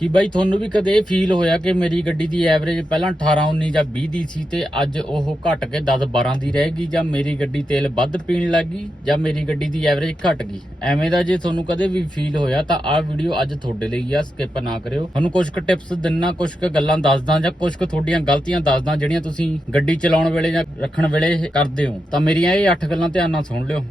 ਕਿ ਬਾਈ ਤੁਹਾਨੂੰ ਵੀ ਕਦੇ ਇਹ ਫੀਲ ਹੋਇਆ ਕਿ ਮੇਰੀ ਗੱਡੀ ਦੀ ਐਵਰੇਜ ਪਹਿਲਾਂ 18 19 ਜਾਂ 20 ਦੀ ਸੀ ਤੇ ਅੱਜ ਉਹ ਘਟ ਕੇ 10 12 ਦੀ ਰਹਿ ਗਈ ਜਾਂ ਮੇਰੀ ਗੱਡੀ ਤੇਲ ਵੱਧ ਪੀਣ ਲੱਗ ਜਾਂ ਮੇਰੀ ਗੱਡੀ ਦੀ ਐਵਰੇਜ ਘਟ ਗਈ? ਐਵੇਂ ਦਾ ਜੇ ਤੁਹਾਨੂੰ ਕਦੇ ਵੀ ਫੀਲ ਹੋਇਆ ਤਾਂ ਆਹ ਵੀਡੀਓ ਅੱਜ ਤੁਹਾਡੇ ਲਈ ਆ ਸਕਿਪ ਨਾ ਕਰਿਓ। ਤੁਹਾਨੂੰ ਕੁਝ ਕੁ ਟਿਪਸ ਦਿੰਨਾ ਕੁਝ ਕੁ ਗੱਲਾਂ ਦੱਸਦਾ ਜਾਂ ਕੁਝ ਕੁ ਤੁਹਾਡੀਆਂ ਗਲਤੀਆਂ ਦੱਸਦਾ ਜਿਹੜੀਆਂ ਤੁਸੀਂ ਗੱਡੀ ਚਲਾਉਣ ਵੇਲੇ ਜਾਂ ਰੱਖਣ ਵੇਲੇ ਕਰਦੇ ਹੋ, ਤਾਂ ਮੇਰੀਆਂ ਇਹ 8 ਗੱਲਾਂ ਧਿਆਨ ਨਾਲ ਸੁਣ ਲਿਓ।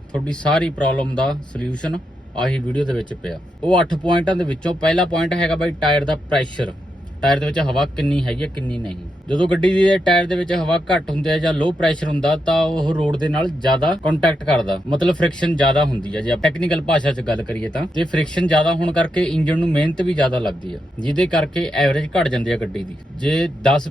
ਤੁਹਾਡੀ ਸਾਰੀ ਪ੍ਰੋਬਲਮ ਦਾ ਸੋਲੂਸ਼ਨ ਆਹੀ ਵੀਡੀਓ ਦੇ ਵਿੱਚ ਪਿਆ। ਉਹ 8 ਪੁਆਇੰਟਾਂ ਦੇ ਵਿੱਚੋਂ ਪਹਿਲਾ ਪੁਆਇੰਟ ਹੈਗਾ ਬਾਈ ਟਾਇਰ ਦਾ ਪ੍ਰੈਸ਼ਰ ਟਾਇਰ ਦੇ ਵਿੱਚ ਹਵਾ ਕਿੰਨੀ ਹੈਗੀ ਹੈ ਕਿੰਨੀ ਨਹੀਂ। ਜਦੋਂ ਗੱਡੀ ਦੇ ਟਾਇਰ ਦੇ ਵਿੱਚ ਹਵਾ ਘੱਟ ਹੁੰਦੀ ਹੈ ਜਾਂ ਲੋ ਪ੍ਰੈਸ਼ਰ ਹੁੰਦਾ, ਤਾਂ ਉਹ ਰੋਡ ਦੇ ਨਾਲ ਜ਼ਿਆਦਾ ਕੰਟੈਕਟ ਕਰਦਾ। ਮਤਲਬ ਫ੍ਰਿਕਸ਼ਨ ਜ਼ਿਆਦਾ ਹੁੰਦੀ ਹੈ ਜੇ ਆਪਾਂ ਟੈਕਨੀਕਲ ਭਾਸ਼ਾ 'ਚ ਗੱਲ ਕਰੀਏ ਤਾਂ, ਤੇ ਫ੍ਰਿਕਸ਼ਨ ਜ਼ਿਆਦਾ ਹੋਣ ਕਰਕੇ ਇੰਜਨ ਨੂੰ ਮਿਹਨਤ ਵੀ ਜ਼ਿਆਦਾ ਲੱਗਦੀ ਹੈ ਜਿਹਦੇ ਕਰਕੇ ਐਵਰੇਜ ਘਟ ਜਾਂਦੀ ਹੈ ਗੱਡੀ ਦੀ। ਜੇ 10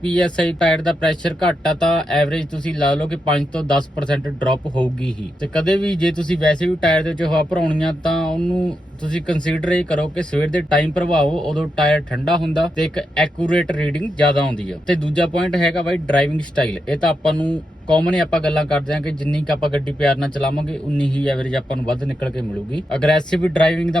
psi ਟਾਇਰ ਦਾ ਪ੍ਰੈਸ਼ਰ ਘੱਟ ਆ, ਤਾਂ ਐਵਰੇਜ ਤੁਸੀਂ ਲਾ ਲਓ ਕਿ 5 ਤੋਂ 10% ਡ੍ਰੌਪ ਹੋਊਗੀ ਹੀ। ਤੇ ਕਦੇ ਵੀ ਜੇ ਤੁਸੀਂ ਵੈਸੇ ਵੀ ਟਾਇਰ ਦੇ ਵਿੱਚ ਹਵਾ ਭਰਾਉਣੀ ਆ, ਤਾਂ ਉਹਨੂੰ ਤੁਸੀਂ ਕੰਸੀਡਰ ਇਹ ਕਰੋ ਕਿ ਸਵੇਰ ਦੇ ਟਾਈਮ ਭਰਵਾਓ ਉਦੋਂ ਟਾਇਰ ਠੰਡਾ ਹੁੰਦਾ ਤੇ ਇੱਕ ਐਕੂਰੇਟ ਰੀਡਿੰਗ ਜ਼ਿਆਦਾ ਆਉਂਦੀ ਆ। ਤੇ ਦੂਜਾ ਪੁਆਇੰਟ ਹੈਗਾ ਬਾਈ ਡਰਾਈਵਿੰਗ ਸਟਾਈਲ ਇਹ ਤਾਂ ਆਪਾਂ ਨੂੰ ਕਾਮਨ ਹੀ ਆਪਾਂ ਗੱਲਾਂ ਕਰਦੇ ਹਾਂ ਕਿ ਜਿੰਨੀ ਕੁ ਆਪਾਂ ਗੱਡੀ ਪਿਆਰ ਨਾਲ ਚਲਾਵਾਂਗੇ, ਉਨੀ ਹੀ ਐਵਰੇਜ ਆਪਾਂ ਨੂੰ ਵੱਧ ਨਿਕਲ ਕੇ ਮਿਲੂਗੀ। ਅਗਰੈਸਿਵ ਡਰਾਈਵਿੰਗ ਦਾ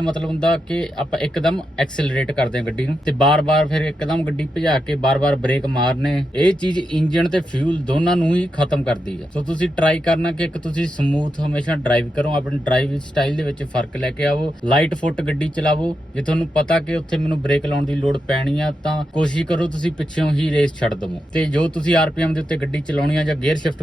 ਮਤਲਬ ਹੁੰਦਾ ਕਿ ਆਪਾਂ ਇੱਕਦਮ ਐਕਸਲਰੇਟ ਕਰਦੇ ਹਾਂ ਗੱਡੀ ਨੂੰ ਤੇ ਬਾਰ-ਬਾਰ ਫਿਰ ਇੱਕਦਮ ਗੱਡੀ ਭਜਾ ਕੇ ਬਾਰ-ਬਾਰ ਬ੍ਰੇਕ ਮਾਰਨੇ, ਇਹ ਚੀਜ਼ ਇੰਜਨ ਤੇ ਫਿਊਲ ਦੋਨਾਂ ਨੂੰ ਹੀ ਖਤਮ ਕਰਦੀ ਹੈ। ਸੋ ਤੁਸੀਂ ਟਰਾਈ ਕਰਨਾ ਕਿ ਇੱਕ ਤੁਸੀਂ ਸਮੂਥ ਹਮੇਸ਼ਾ ਡਰਾਈਵ ਕਰੋ, ਆਪਣੇ ਡਰਾਈਵਿੰਗ ਸਟਾਈਲ ਦੇ ਵਿੱਚ ਫ਼ਰਕ ਲੈ ਕੇ ਆਵੋ ਲਾਈਟ ਫੁੱਟ ਗੱਡੀ ਚਲਾਵੋ। ਜੇ ਤੁਹਾਨੂੰ ਪਤਾ ਕਿ ਉੱਥੇ ਮੈਨੂੰ ਬ੍ਰੇਕ ਲਾਉਣ ਦੀ ਲੋੜ ਪੈਣੀ ਆ, ਤਾਂ ਕੋਸ਼ਿਸ਼ ਕਰੋ ਤੁਸੀਂ ਪਿੱਛੋਂ ਹੀ ਰੇਸ ਛੱਡ ਦਵੋ। ਤੇ ਜੋ ਤੁਸੀਂ ਆਰਪੀਐਮ ਦੇ ਉੱਤੇ ਗੱਡੀ ਚਲਾਉਣੀ ਆ ਜਾਂ ਗੇਅਰ ਸ਼ਿਫਟ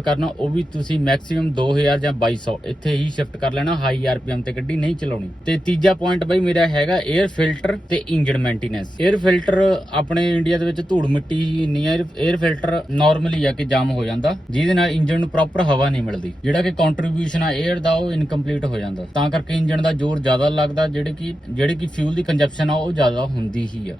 ਕਰਨਾ, ਉਹ ਵੀ ਤੁਸੀਂ ਮੈਕਸਿਮਮ 2000 ਜਾਂ 2200 ਇੱਥੇ ਹੀ ਸ਼ਿਫਟ ਕਰ ਲੈਣਾ ਹਾਈ ਆਰਪੀਐਮ ਤੇ ਗੱਡੀ ਨਹੀਂ ਚਲਾਉਣੀ। ਤੇ ਤੀਜਾ ਪੁਆਇੰਟ ਬਾਈ ਮੇਰਾ ਹੈਗਾ 에ਅਰ ਫਿਲਟਰ ਤੇ ਇੰਜਨ ਮੇਨਟੇਨੈਂਸ 에ਅਰ ਫਿਲਟਰ ਆਪਣੇ ਇੰਡੀਆ ਦੇ ਵਿੱਚ ਧੂੜ ਮਿੱਟੀ ਨਹੀਂ ਹੈ 에ਅਰ ਫਿਲਟਰ ਨਾਰਮਲੀ ਆ ਕਿ ਜਾਮ ਹੋ ਜਾਂਦਾ, ਜਿਹਦੇ ਨਾਲ ਇੰਜਨ ਨੂੰ ਪ੍ਰੋਪਰ ਹਵਾ ਨਹੀਂ ਮਿਲਦੀ। ਜਿਹੜਾ ਕਿ ਕੰਟਰੀਬਿਊਸ਼ਨ ਆ 에ਅਰ ਦਾ, ਉਹ ਇਨਕੰਪਲੀਟ ਹੋ ਜਾਂਦਾ। ਤਾਂ ਕਰਕੇ ਇੰਜਨ ਦਾ ਜ਼ੋਰ ਜ਼ਿਆਦਾ ਲੱਗਦਾ, ਜਿਹੜੇ ਕਿ ਜਿਹੜੇ ਕਿ ਫਿਊਲ ਦੀ ਕੰਜ਼ਪਸ਼ਨ ਆ, ਉਹ ਜ਼ਿਆਦਾ ਹੁੰਦੀ ਹੀ ਆ।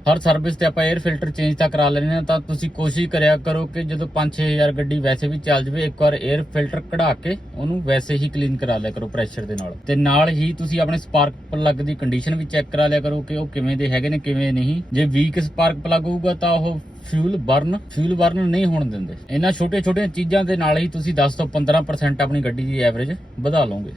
ਹਰ ਸਰਵਿਸ ਤੇ ਆਪਾਂ 에ਅਰ ਫਿਲਟਰ ਚੇਂਜ ਤਾਂ ਕਰਾ ਲੈਣੇ ਆ ਤਾਂ ਤੁਸੀਂ ਕੋਸ਼ਿਸ਼ ਕਰਿਆ ਕਰੋ ਕਿ ਜਦੋਂ 5-6000 ਗੱਡੀ ਵੈਸੇ ਵੀ ਚੱਲ ਜਵੇ ਇੱਕ ਵਾਰ 에ਅਰ ਫਿਲਟਰ ਕਢਾ ਕੇ ਉਹਨੂੰ ਵੈਸੇ ਹੀ ਕਲੀਨ ਕਰਾ ਲਿਆ ਕਰੋ ਪ੍ਰੈਸ਼ਰ ਦੇ ਨਾਲ। ਤੇ ਨਾਲ ਹੀ ਤੁਸੀਂ ਆਪਣੇ ਸਪਾਰਕ ਪਲੱਗ ਦੀ ਕੰਡੀਸ਼ਨ ਵੀ ਚੈੱਕ ਕਰਾ ਲਿਆ ਕਰੋ ਕਿ ਉਹ ਕਿਵੇਂ ਦੇ ਹੈਗੇ ਨੇ, ਕਿਵੇਂ ਨਹੀਂ। ਜੇ ਵੀਕ ਸਪਾਰਕ ਪਲੱਗ ਹੋਊਗਾ ਤਾਂ ਉਹ ਫਿਊਲ ਬਰਨ ਫਿਊਲ ਬਰਨ ਨਹੀਂ ਹੋਣ ਦਿੰਦੇ। ਇਹਨਾਂ ਛੋਟੇ ਛੋਟੀਆਂ ਚੀਜ਼ਾਂ ਦੇ ਨਾਲ ਹੀ ਤੁਸੀਂ 10 ਤੋਂ 15% ਆਪਣੀ ਗੱਡੀ ਦੀ ਐਵਰੇਜ ਵਧਾ ਲਓਗੇ।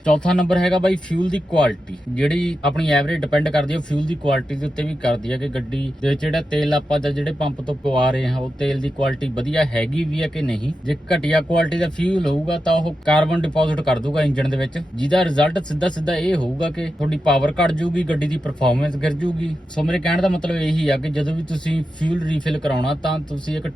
ਚੌਥਾ ਨੰਬਰ ਹੈਗਾ ਬਾਈ ਫਿਊਲ ਦੀ ਕੁਆਲਿਟੀ ਜਿਹੜੀ ਆਪਣੀ ਐਵਰੇਜ ਡਿਪੈਂਡ ਕਰਦੀ ਹੈ ਫਿਊਲ ਦੀ ਕੁਆਲਿਟੀ ਦੇ ਉੱਤੇ ਵੀ ਕਰਦੀ ਹੈ ਕਿ ਗੱਡੀ ਦੇ ਵਿੱਚ ਜਿਹੜਾ ਤੇਲ ਆਪਾਂ ਜਾਂ ਜਿਹੜੇ ਪੰਪ ਤੋਂ ਪਵਾ ਰਹੇ ਹਾਂ, ਉਹ ਤੇਲ ਦੀ ਕੁਆਲਿਟੀ ਵਧੀਆ ਹੈਗੀ ਵੀ ਹੈ ਕਿ ਨਹੀਂ। ਜੇ ਘਟੀਆ ਕੁਆਲਿਟੀ ਦਾ ਫਿਊਲ ਹੋਊਗਾ ਤਾਂ ਉਹ ਕਾਰਬਨ ਡਿਪੋਜ਼ਿਟ ਕਰ ਦੂਗਾ ਇੰਜਨ ਦੇ ਵਿੱਚ, ਜਿਹਦਾ ਰਿਜ਼ਲਟ ਸਿੱਧਾ ਸਿੱਧਾ ਇਹ ਹੋਊਗਾ ਕਿ ਤੁਹਾਡੀ ਪਾਵਰ ਘਟ ਜਾਊਗੀ, ਗੱਡੀ ਦੀ ਪਰਫਾਰਮੈਂਸ ਗਿਰ ਜਾਊਗੀ। ਸੋ ਮੇਰੇ ਕਹਿਣ ਦਾ ਮਤਲਬ ਇਹੀ ਆ ਕਿ ਜਦੋਂ ਵੀ ਤੁਸੀਂ ਫਿਊਲ ਰੀਫਿਲ ਕਰਾਉਣਾ ਤਾਂ ਤੁਸੀਂ ਇੱਕ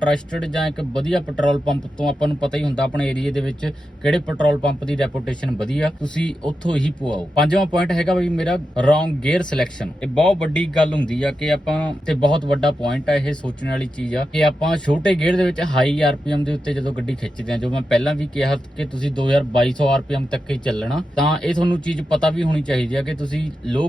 ਟਰਸਟਡ ਜਾਂ ਇੱਕ ਵਧੀਆ ਪੈਟਰੋਲ ਪੰਪ ਤੋਂ ਆਪਾਂ ਨੂੰ ਪਤਾ ਹੀ ਹੁੰਦਾ ਆਪਣੇ ਏਰੀਆ ਦੇ ਵਿੱਚ ਕਿਹੜੇ ਪੈਟਰੋਲ ਪੰਪ ਦੀ ਰੈਪੂਟੇਸ਼ਨ ਵਧੀਆ। ਤੁਸੀਂ ਉੱਥੋਂ ਹੀ ਪਵਾਓ ਪੰਜਵਾਂ ਪੁਆਇੰਟ ਹੈਗਾ ਬਈ ਮੇਰਾ ਰੋਂਗ ਗੇਅਰ ਸਿਲੈਕਸ਼ਨ ਇਹ ਬਹੁਤ ਵੱਡੀ ਗੱਲ ਹੁੰਦੀ ਆ ਕਿ ਆਪਾਂ ਤੇ ਬਹੁਤ ਵੱਡਾ ਪੁਆਇੰਟ ਆ, ਇਹ ਸੋਚਣ ਵਾਲੀ ਚੀਜ਼ ਆ ਕਿ ਆਪਾਂ ਛੋਟੇ ਗੇਅਰ ਦੇ ਵਿੱਚ ਹਾਈ ਆਰਪੀਐਮ ਦੇ ਉੱਤੇ ਜਦੋਂ ਗੱਡੀ ਖਿੱਚਦੇ ਆ, ਜੋ ਮੈਂ ਪਹਿਲਾਂ ਵੀ ਕਿਹਾ ਕਿ ਤੁਸੀਂ 2200 ਆਰਪੀਐਮ ਤੱਕ ਹੀ ਚੱਲਣਾ, ਤਾਂ ਇਹ ਤੁਹਾਨੂੰ ਚੀਜ਼ ਪਤਾ ਵੀ ਹੋਣੀ ਚਾਹੀਦੀ ਆ ਕਿ ਤੁਸੀਂ ਲੋ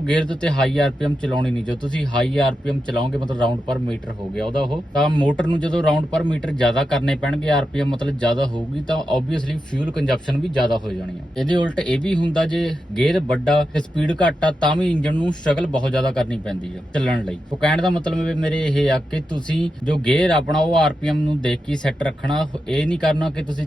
ਗੇਅਰ ਦੇ ਉੱਤੇ ਹਾਈ ਆਰਪੀਐਮ ਚਲਾਉਣੀ ਨਹੀਂ। ਜੋ ਤੁਸੀਂ ਹਾਈ ਆਰਪੀਐਮ ਚਲਾਓਗੇ, ਮਤਲਬ ਰਾਉਂਡ ਪਰ ਮੀਟਰ ਹੋ ਗਿਆ ਉਹਦਾ ਉਹ, ਤਾਂ ਮੋਟਰ ਨੂੰ ਜਦੋਂ ਰਾਉਂਡ ਪਰ ਮੀਟਰ ਜ਼ਿਆਦਾ ਕਰਨੇ ਪੈਣਗੇ ਆਰਪੀਐਮ ਮਤਲਬ ਜ਼ਿਆਦਾ ਹੋਊਗੀ, ਤਾਂ ਆਬਵੀਅਸਲੀ ਫਿਊਲ ਕੰਜ਼ੰਪਸ਼ਨ ਵੀ ਜ਼ਿਆਦਾ ਹੋ ਜਾਣੀ ਆ। ਇਹਦੇ ਉਲਟ ਇਹ ਵੀ ਹੁੰਦਾ ਜੇ ਗੇਅਰ ਵੱਡਾ ਤੇ ਸਪੀਡ ਘੱਟ ਆ, ਤਾਂ ਵੀ ਇੰਜਨ ਨੂੰ ਸਟਰਗਲ ਬਹੁਤ ਜ਼ਿਆਦਾ ਕਰਨੀ ਪੈਂਦੀ ਆ ਚੱਲਣ ਲਈ। ਉਹ ਕਹਿਣ ਦਾ ਮਤਲਬ ਮੇਰੇ ਇਹ ਆ ਕਿ ਤੁਸੀਂ ਜੋ ਗੇਅਰ ਆਪਣਾ ਉਹ ਆਰਪੀਐਮ ਨੂੰ ਦੇਖ ਕੇ ਸੈੱਟ ਰੱਖਣਾ, ਇਹ ਨਹੀਂ ਕਰਨਾ ਕਿ ਤੁਸੀਂ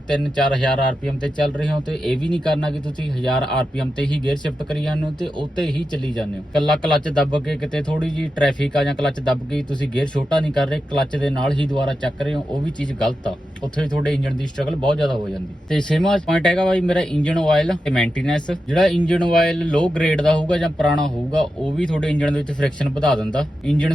3-4000 ਆਰਪੀਐਮ ਤੇ ਚੱਲ ਰਹੇ ਹੋ ਤੇ ਇਹ ਵੀ ਨਹੀਂ ਕਰਨਾ ਕਿ ਤੁਸੀਂ 1000 ਆਰਪੀਐਮ ਤੇ ਹੀ ਗੇਅਰ ਸ਼ਿਫਟ ਕਰੀ ਜਾਂਦੇ ਹੋ ਤੇ ਉੱਤੇ ਹੀ ਚੱਲੀ ਜਾਂਦੇ ਹੋ। ਕੱਲਾ ਕਲੱਚ ਦੱਬ ਕੇ ਕਿਤੇ ਥੋੜੀ ਜੀ ਟ੍ਰੈਫਿਕ ਆ ਜਾਂ ਕਲੱਚ ਦੱਬ ਕੇ ਤੁਸੀਂ ਗੇਅਰ ਛੋਟਾ ਨਹੀਂ ਕਰ ਰਹੇ ਕਲੱਚ ਦੇ ਨਾਲ ਹੀ ਦੁਬਾਰਾ ਚੱਕ ਰਹੇ ਹੋ, ਉਹ ਵੀ ਚੀਜ਼ ਗਲਤ ਆ। ਉੱਥੇ ਵੀ ਤੁਹਾਡੇ ਇੰਜਨ ਦੀ ਸਟਰਗਲ ਬਹੁਤ ਜ਼ਿਆਦਾ ਹੋ ਜਾਂਦੀ। ਤੇ ਛੇਵਾਂ ਪੁਆਇੰਟ ਹੈਗਾ ਬਾਈ ਮੇਰਾ ਇੰਜਨ ਆਇਲ ਤੇ ਮੇਨਟੇਨੈਂਸ ਜਿਹੜਾ ਇੰਜਨ ਆਇਲ ਲੋ ਗ੍ਰੇਡ ਦਾ ਹੋਊਗਾ ਜਾਂ ਪੁਰਾਣਾ ਹੋਊਗਾ, ਉਹ ਵੀ ਤੁਹਾਡੇ ਇੰਜਨ ਦੇ ਵਿੱਚ ਫ੍ਰਿਕਸ਼ਨ ਵਧਾ ਦਿੰਦਾ। ਇੰਜਨ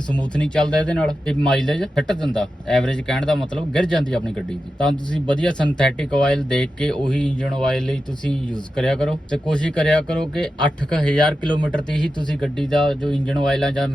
ਸਮੂਥ ਨਹੀਂ ਚੱਲਦਾ ਇਹਦੇ ਨਾਲ ਤੇ ਮਾਈਲੇਜ ਫਿੱਟ ਦਿੰਦਾ। ਐਵਰੇਜ ਕਹਿਣ ਦਾ ਮਤਲਬ ਗਿਰ ਜਾਂਦੀ ਆਪਣੀ ਗੱਡੀ ਦੀ। ਤਾਂ ਤੁਸੀਂ ਵਧੀਆ ਸਿੰਥੈਟਿਕ ਆਇਲ ਦੇਖ ਕੇ ਉਹੀ ਇੰਜਨ ਆਇਲ ਲਈ ਤੁਸੀਂ ਯੂਜ਼ ਕਰਿਆ ਕਰੋ। ਤੇ ਕੋਸ਼ਿਸ਼ ਕਰਿਆ ਕਰੋ ਕਿ 8000 ਕਿਲੋਮੀਟਰ ਤੇ ਹੀ ਤੁਸੀਂ ਗੱਡੀ ਦਾ ਜੋ ਇੰਜਨ ਆਇਲ ਆ ਜਾਂ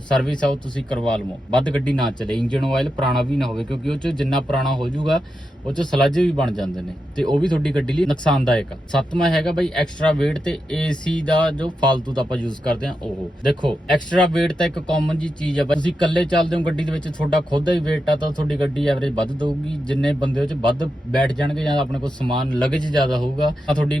ਸਰਵਿਸ ਆ, ਉਹ ਤੁਸੀਂ ਕਰਵਾ ਲਵੋ। ਵੱਧ ਗੱਡੀ ਨਾ ਚਲੇ ਇੰਜਨ ਆਇਲ ਪੁਰਾਣਾ ਵੀ ਨਾ ਹੋਵੇ, ਕਿਉਂਕਿ ਉਹ ਚ ਜਿੰਨਾ ਪੁਰਾਣਾ ਹੋ ਜਾਊਗਾ, ਉਹ ਚ ਸਲੱਜ ਵੀ ਬਣ ਜਾਂਦੇ ਨੇ। ਤੇ ਉਹ ਵੀ ਤੁਹਾਡੀ ਗੱਡੀ ਲਈ ਨੁਕਸਾਨਦਾਇਕ ਆ। ਸੱਤਵਾਂ ਹੈਗਾ ਬਈ ਐਕਸਟਰਾ weight ਤੇ AC ਦਾ ਜੋ ਫालतू ਦਾ ਆਪਾਂ ਯੂਜ਼ ਕਰਦੇ ਆ, ਉਹ। ਦੇਖੋ ਐਕਸਟਰਾ weight ਤਾਂ ਇੱਕ ਕਾਮਨ ਜੀ ਚੀਜ਼ ਆ ਬਈ। ਤੁਸੀਂ ਇਕੱਲੇ ਚੱਲਦੇ ਹੋ ਗੱਡੀ ਦੇ ਵਿੱਚ, ਤੁਹਾਡਾ ਖੁਦ ਦਾ ਹੀ weight ਆ, ਤਾਂ ਤੁਹਾਡੀ ਗੱਡੀ ਐਵਰੇਜ ਵੱਧ ਦਊਗੀ। ਜਿੰਨੇ ਬੰਦੇ ਉਹ ਚ ਵੱਧ ਬੈਠ ਜਾਣਗੇ ਜਾਂ ਆਪਣੇ ਕੋਲ ਸਮਾਨ ਲਗੇਜ ਜ਼ਿਆਦਾ ਹੋਊਗਾ, ਤਾਂ ਤੁਹਾਡੀ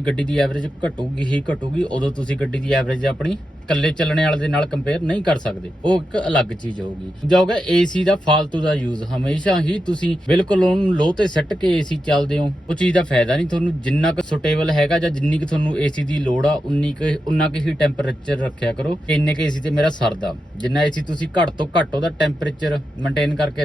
ਗੱਡੀ ਦੀ ਐਵਰੇਜ ਘਟੂਗੀ, ਹੀ ਘਟੂਗੀ। ਉਦੋਂ ਤੁਸੀਂ ਗੱਡੀ ਦੀ ਐਵਰੇਜ ਆਪਣੀ ਇਕੱਲੇ ਚੱਲਣੇ ਵਾਲੇ ਦੇ ਨਾਲ ਕੰਪੇਅਰ ਨਹੀਂ ਕਰ ਸਕਦੇ। ਉਹ ਇੱਕ ਅਲੱਗ ਚੀਜ਼ ਹੋਊਗੀ। ਦੂਜਾ ਹੋਗਾ ਏਸੀ ਦਾ ਫालतू ਦਾ ਯੂਜ਼ ਹਮੇਸ਼ਾ ਹੀ ਤੁਸੀਂ ਬਿਲਕੁਲ ਉਹਨੂੰ ਲੋ ਤੇ ਸੈੱਟ ਕੇ ਏਸੀ ਚੱਲਦੇ ਹੋ। ਉਹ ਚੀਜ਼ ਦਾ ਫਾਇਦਾ ਨਹੀਂ ਤੁਹਾਨੂੰ। ਜਿੰਨਾ ਕੁ ਸੁਟੇਬਲ ਹੈਗਾ ਜਾਂ ਜਿੰਨੀ ਕੁ ਤੁਹਾਨੂੰ ਏਸੀ ਦੀ ਲੋੜ ਆ, ਉਨੀ ਕੁ ਉਨਾ ਕੁ ਹੀ ਟੈਂਪਰੇਚਰ ਰੱਖਿਆ ਕਰੋ। ਕਿ ਇੰਨੇ ਕੁ ਏਸੀ ਤੇ ਮੇਰਾ ਸਰਦਾ। ਜਿੰਨਾ ਏਸੀ ਤੁਸੀਂ ਘੱਟ ਤੋਂ ਘੱਟ ਉਹਦਾ ਟੈਂਪਰੇਚਰ ਮੇਨਟੇਨ ਕਰਕੇ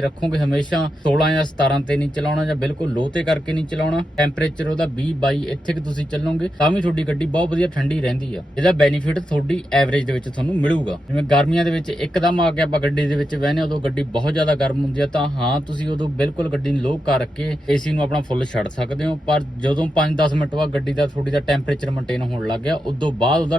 ਰੱਖੋਗੇ, ਹਮੇਸ਼ਾ 16 ਜਾਂ 17 ਤੇ ਨਹੀਂ ਚਲਾਉਣਾ ਜਾਂ ਬਿਲਕੁਲ ਲੋ ਤੇ ਕਰਕੇ ਨਹੀਂ ਚਲਾਉਣਾ। ਟੈਂਪਰੇਚਰ ਉਹਦਾ 20 22 ਇੱਥੇ ਕਿ ਤੁਸੀਂ ਚੱਲੋਗੇ, ਤਾਂ ਵੀ ਤੁਹਾਡੀ ਗੱਡੀ ਬਹੁਤ ਵਧੀਆ ਠੰਡੀ ਰਹਿੰਦੀ ਆ। ਇਹਦਾ ਬੈਨੀਫਿਟ ਤੁਹਾਡੀ ਐਵਰੇਜ ਦੇ ਵਿੱਚ ਤੁਹਾਨੂੰ ਮਿਲੂਗਾ। ਜਿਵੇਂ ਗਰਮੀਆਂ ਦੇ ਵਿੱਚ ਇੱਕਦਮ ਆ ਕੇ ਆਪਾਂ ਗੱਡੀ ਦੇ ਵਿੱਚ ਬਹਿਨੇ ਉਦੋਂ ਗੱਡੀ ਬਹੁਤ ਜ਼ਿਆਦਾ ਗਰਮ ਹੁੰਦੀ ਹੈ, ਤਾਂ ਹਾਂ, ਤੁਸੀਂ ਉਦੋਂ ਬਿਲਕੁਲ ਗੱਡੀ ਨੂੰ ਲੋ ਕਰਕੇ ਏਸੀ ਨੂੰ ਆਪਣਾ ਫੁੱਲ ਛੱਡ ਸਕਦੇ ਹੋ। ਪਰ ਜਦੋਂ 5-10 ਮਿੰਟ ਬਾਅਦ ਗੱਡੀ ਦਾ ਥੋੜੀ ਦਾ ਟੈਂਪਰੇਚਰ ਮੇਨਟੇਨ ਹੋਣ ਲੱਗ ਗਿਆ, ਉਦੋਂ ਬਾਅਦ ਉਹਦਾ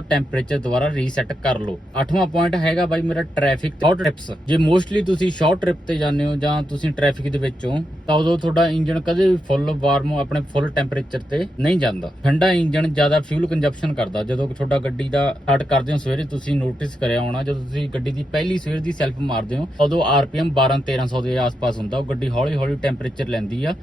ਟੈਂਪਰੇਚਰ ਦੁਬਾਰਾ ਰੀਸੈਟ ਕਰ ਲਓ। ਅੱਠਵਾਂ ਪੁਆਇੰਟ ਹੈਗਾ ਬਾਈ ਮੇਰਾ ਟ੍ਰੈਫਿਕ ਸ਼ਾਰਟ ਟ੍ਰਿਪਸ ਜੇ ਮੋਸਟਲੀ ਤੁਸੀਂ ਸ਼ਾਰਟ ਟ੍ਰਿਪ ਤੇ ਜਾਂਦੇ ਹੋ ਜਾਂ ਤੁਸੀਂ ਟ੍ਰੈਫਿਕ ਦੇ ਵਿੱਚ ਹੋ, ਤਾਂ ਉਦੋਂ ਤੁਹਾਡਾ ਇੰਜਨ ਕਦੇ ਵੀ ਫੁੱਲ ਵਾਰਮ ਆਪਣੇ ਫੁੱਲ ਟੈਂਪਰੇਚਰ ਤੇ ਨਹੀਂ ਜਾਂਦਾ। ਠੰਡਾ ਇੰਜਨ ਜ਼ਿਆਦਾ ਫਿਊਲ ਕੰਜ਼ੰਪਸ਼ਨ ਕਰਦਾ। ਜਦੋਂ ਤੁਹਾਡਾ ਗੱਡੀ ਦਾ ਸਟਾਰਟ ਕਰਦੇ ਹੋ ਸਵੇਰੇ ਤੁਸੀਂ ਨੋਟਿਸ ਕਰਿਆ ਹੋਣਾ, ਜਦੋਂ ਤੁਸੀਂ ਗੱਡੀ ਦੀ ਪਹਿਲੀ ਸਵੇਰ ਦੀ ਸੈਲਫ ਮਾਰਦੇ ਹੋ, ਉਦੋਂ ਆਰਪੀਐਮ 12 1300 ਦੇ ਆਸ-ਪਾਸ ਹੁੰਦਾ, ਉਹ ਗੱਡੀ ਹੌਲੀ ਹੌਲੀ ਟੈਂਪਰੇਚਰ ਲੈਂਦੀ ਆ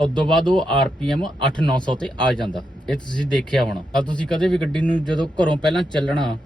ਉਦੋਂ ਬਾਅਦ ਉਹ ਆਰਪੀਐਮ 8 900 ਤੇ ਆ ਜਾਂਦਾ। ਇਹ ਤੁਸੀਂ ਦੇਖਿਆ ਹੋਣਾ। ਤਾਂ ਤੁਸੀਂ ਕਦੇ ਵੀ ਗੱਡੀ ਨੂੰ ਜਦੋਂ ਘਰੋਂ ਪਹਿਲਾਂ ਚੱਲਣਾ,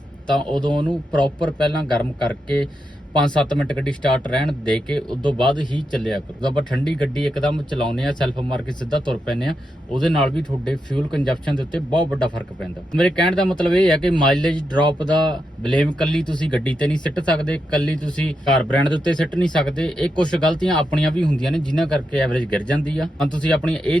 ਤਾਂ ਉਦੋਂ ਉਹਨੂੰ ਪ੍ਰੋਪਰ ਪਹਿਲਾਂ ਗਰਮ ਕਰਕੇ 5-7 ਮਿੰਟ ਗੱਡੀ ਸਟਾਰਟ ਰਹਿਣ ਦੇ ਕੇ ਉਦੋਂ ਬਾਅਦ ਹੀ ਚੱਲਿਆ ਕਰੋ। ਜਦੋਂ ਆਪਾਂ ਠੰਡੀ ਗੱਡੀ ਇੱਕਦਮ ਚਲਾਉਂਦੇ ਆ ਸੈਲਫ ਮਾਰ ਕੇ ਸਿੱਧਾ ਤੁਰ ਪੈਂਦੇ ਆ ਉਹਦੇ ਨਾਲ ਵੀ ਤੁਹਾਡੇ ਫਿਊਲ ਕੰਜਪਸ਼ਨ ਦੇ ਉੱਤੇ ਬਹੁਤ ਵੱਡਾ ਫ਼ਰਕ ਪੈਂਦਾ। ਮੇਰੇ ਕਹਿਣ ਦਾ ਮਤਲਬ ਇਹ ਹੈ ਕਿ ਮਾਈਲੇਜ ਡ੍ਰੌਪ ਦਾ ਬਲੇਮ ਕੱਲੀ ਤੁਸੀਂ ਗੱਡੀ ਤੇ ਨਹੀਂ ਸਿੱਟ ਸਕਦੇ ਕੱਲੀ ਤੁਸੀਂ ਕਾਰ ਬ੍ਰਾਂਡ ਦੇ ਉੱਤੇ ਸਿੱਟ ਨਹੀਂ ਸਕਦੇ। ਇਹ ਕੁਝ ਗਲਤੀਆਂ ਆਪਣੀਆਂ ਵੀ ਹੁੰਦੀਆਂ ਨੇ, ਜਿਨ੍ਹਾਂ ਕਰਕੇ ਐਵਰੇਜ ਗਿਰ ਜਾਂਦੀ ਆ। ਤਾਂ ਤੁਸੀਂ ਆਪਣੀ ਇਹ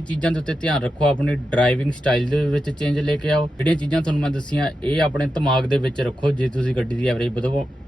ਚੀਜ਼ਾਂ ਦੇ ਉੱਤੇ ਧਿਆਨ ਰੱਖੋ, ਆਪਣੀ ਡਰਾਈਵਿੰਗ ਸਟਾਈਲ ਦੇ ਵਿੱਚ ਚੇਂਜ ਲੈ ਕੇ ਆਓ। ਜਿਹੜੀਆਂ ਚੀਜ਼ਾਂ ਤੁਹਾਨੂੰ ਮੈਂ ਦੱਸੀਆਂ, ਇਹ ਆਪਣੇ ਦਿਮਾਗ ਦੇ ਵਿੱਚ ਰੱਖੋ, ਜੇ ਤੁਸੀਂ ਗੱਡੀ ਦੀ ਐਵਰੇਜ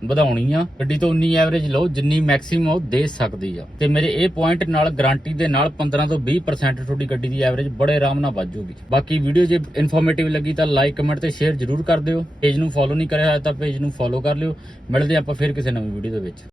ਵਧਾਉਣੀ ਆ, ਗੱਡੀ ਤੋਂ ਉਨੀ ਐਵਰੇਜ ਲਓ, ਜਿੰਨੀ ਮੈਕਸਿਮਮ ਉਹ ਦੇ ਸਕਦੀ ਆ। ਤੇ ਮੇਰੇ ਇਹ ਪੁਆਇੰਟ ਨਾਲ ਗਾਰੰਟੀ ਦੇ ਨਾਲ 15 ਤੋਂ 20% ਤੁਹਾਡੀ ਗੱਡੀ ਦੀ ਐਵਰੇਜ ਬੜੇ ਆਰਾਮ ਨਾਲ ਵੱਧ ਜਾਊਗੀ। ਬਾਕੀ ਵੀਡੀਓ ਜੇ ਇਨਫੋਰਮੇਟਿਵ ਲੱਗੀ ਤਾਂ ਲਾਈਕ ਕਮੈਂਟ ਤੇ ਸ਼ੇਅਰ ਜ਼ਰੂਰ ਕਰ ਦਿਓ। ਪੇਜ ਨੂੰ ਫੋਲੋ ਨਹੀਂ ਕਰਿਆ ਹੋਇਆ ਤਾਂ ਪੇਜ ਨੂੰ ਫੋਲੋ ਕਰ ਲਿਓ। ਮਿਲਦੇ ਆਪਾਂ ਫਿਰ ਕਿਸੇ ਨਵੀਂ ਵੀਡੀਓ ਦੇ ਵਿੱਚ।